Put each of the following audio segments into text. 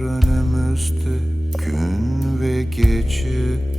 önümüzde gün ve gece.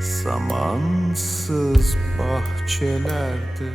Zamansız bahçelerde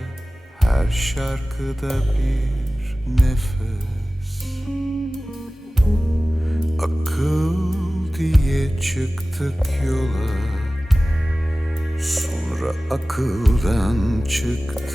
her şarkıda bir nefes. Akıl diye çıktık yola Sonra akıldan çıktık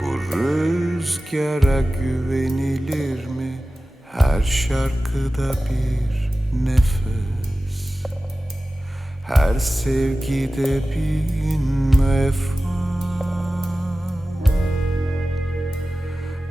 Bu rüzgara güvenilir mi? Her şarkıda bir nefes Her sevgide bin vefa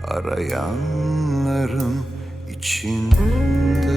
Arayanların içinde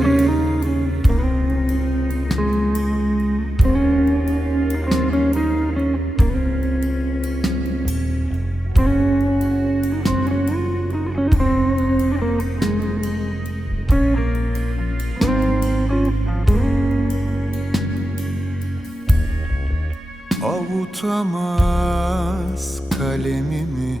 Avutamaz kalemimi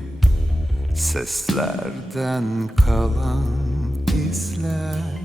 Seslerden kalan izler.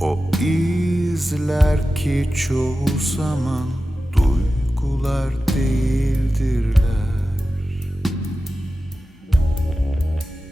O izler ki çoğu zaman Duygular değildirler.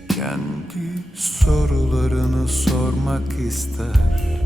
Kendi sorularını sormak ister.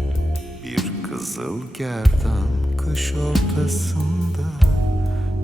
Bir kızıl gerdan kış ortasında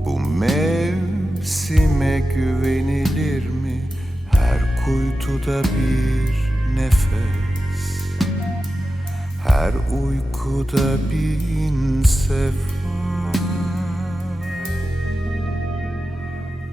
Bu mevsime güvenilir mi? Her kuytuda bir nefes Her uykuda bin sefa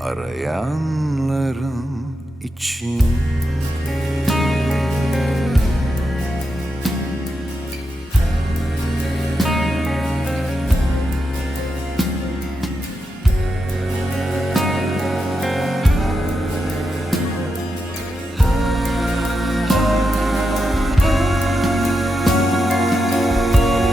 Arayanların içinde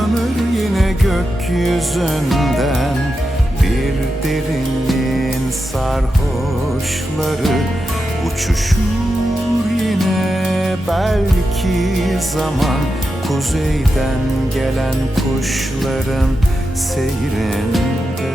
salınır yine gökyüzünden. Bir derinliğin sarhoşları Uçuşur yine. Belki zaman Kuzeyden gelen kuşların seyrinde.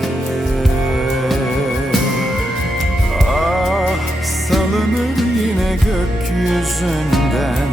Ah salınır yine gökyüzünden.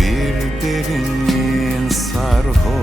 Bir derinliğin sarhoşları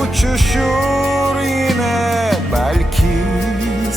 Uçuşur yine. Belki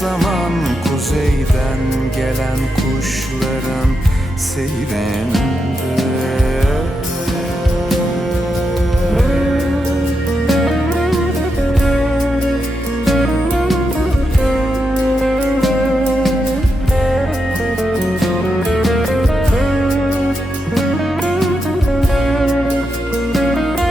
zaman Kuzeyden gelen kuşların seyrinde